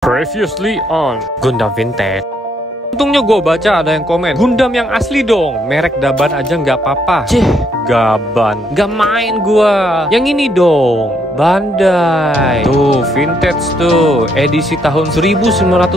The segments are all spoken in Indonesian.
Previously on Gundam Vintage. Untungnya gue baca ada yang komen Gundam yang asli dong. Merek Daban aja nggak apa-apa. Cih, Gaban. Gak main gue Yang ini dong. Bandai. Tuh, vintage tuh. Edisi tahun 1990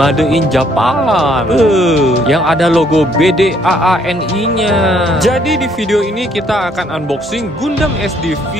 Made in Japan. Uh, Yang ada logo BDAANI nya Jadi di video ini kita akan unboxing Gundam SDV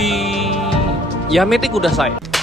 Ya metik udah saya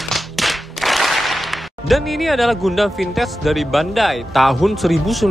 dan ini adalah Gundam vintage dari Bandai tahun 1990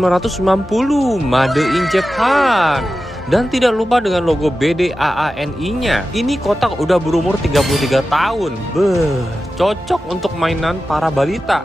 Made in Japan dan tidak lupa dengan logo BDAANI-nya. Ini kotak udah berumur 33 tahun. Beh, cocok untuk mainan para balita.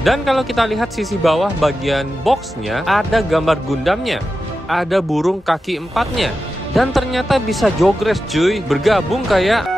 Dan kalau kita lihat sisi bawah bagian boxnya ada gambar Gundamnya. Ada burung kaki empatnya. Dan ternyata bisa jogres cuy, bergabung kayak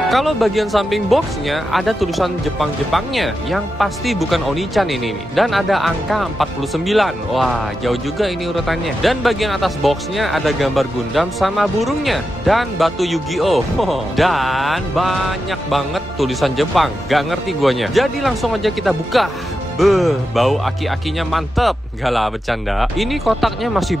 kalau bagian samping boxnya ada tulisan Jepang-Jepangnya yang pasti bukan Onichan ini nih. Dan ada angka 49. Wah, jauh juga ini urutannya. Dan bagian atas boxnya ada gambar Gundam sama burungnya dan batu Yu-Gi-Oh. Dan banyak banget tulisan Jepang. Gak ngerti guanya. Jadi langsung aja kita buka. Beh, bau aki-akinya mantep. Gak lah, bercanda. Ini kotaknya masih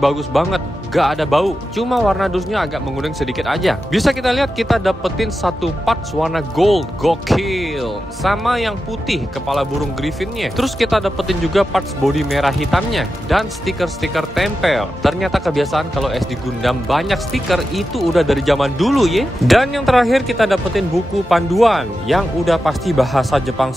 bagus banget. Gak ada bau. Cuma warna dusnya agak menguning sedikit aja. Bisa kita lihat kita dapetin satu parts warna gold. Gokil. Sama yang putih, kepala burung griffinnya. Terus kita dapetin juga parts body merah hitamnya. Dan stiker-stiker tempel. Ternyata kebiasaan kalau SD Gundam banyak stiker itu udah dari zaman dulu ya. Dan yang terakhir kita dapetin buku panduan. Yang udah pasti bahasa Jepang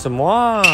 semua.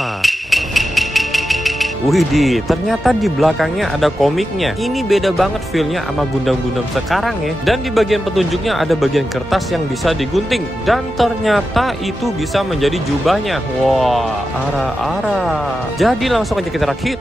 Widih, ternyata di belakangnya ada komiknya. Ini beda banget feelnya sama Gundam-Gundam sekarang ya. Dan di bagian petunjuknya ada bagian kertas yang bisa digunting. Dan ternyata itu bisa menjadi jubahnya. Wah, ara-ara. Jadi langsung aja kita rakit.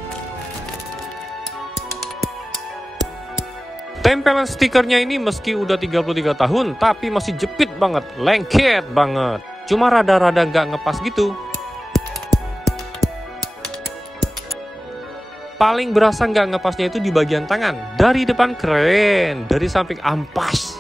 Tempelan stikernya ini meski udah 33 tahun, tapi masih jepit banget, lengket banget. Cuma rada-rada nggak ngepas gitu. Paling berasa nggak ngepasnya itu di bagian tangan. Dari depan keren, dari samping ampas.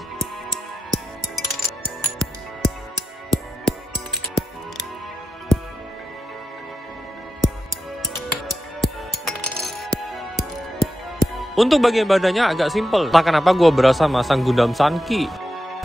Untuk bagian badannya agak simple. Tak kenapa gue berasa masang Gundam Sanki.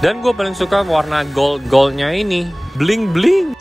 Dan gue paling suka warna gold-goldnya ini. Bling-bling.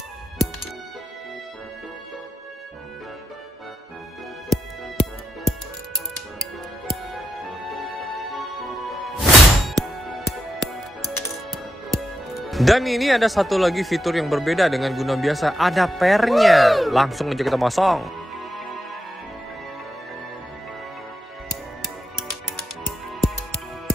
Dan ini ada satu lagi fitur yang berbeda dengan Gundam biasa, ada pernya. Langsung aja kita masang.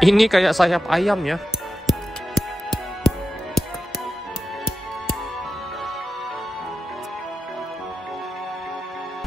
Ini kayak sayap ayam ya.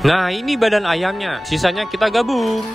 Nah ini badan ayamnya, sisanya kita gabung.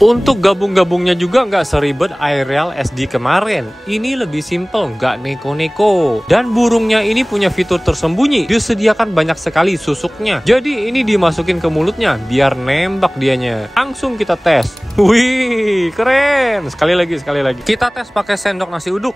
Untuk gabung-gabungnya juga nggak seribet aerial SD kemarin. Ini lebih simple, nggak neko-neko. Dan burungnya ini punya fitur tersembunyi. Disediakan banyak sekali susuknya. Jadi ini dimasukin ke mulutnya biar nembak dianya. Langsung kita tes. Wih, keren. Sekali lagi, sekali lagi. Kita tes pakai sendok nasi uduk.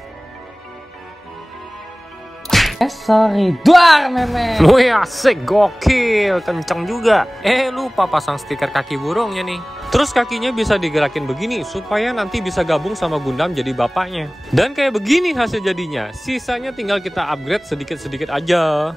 Sorry, duar meme. Wih asik, gokil, kenceng juga. Eh lupa pasang stiker kaki burungnya nih. Terus kakinya bisa digerakin begini supaya nanti bisa gabung sama Gundam jadi bapaknya. Dan kayak begini hasil jadinya. Sisanya tinggal kita upgrade sedikit-sedikit aja.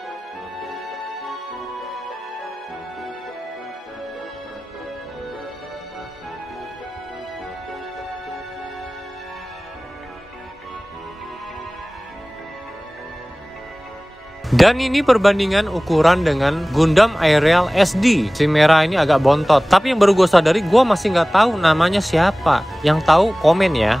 Dan ini perbandingan ukuran dengan Gundam Aerial SD. Si merah ini agak bontot. Tapi yang baru gue sadari, gue masih nggak tahu namanya siapa. Yang tahu komen ya.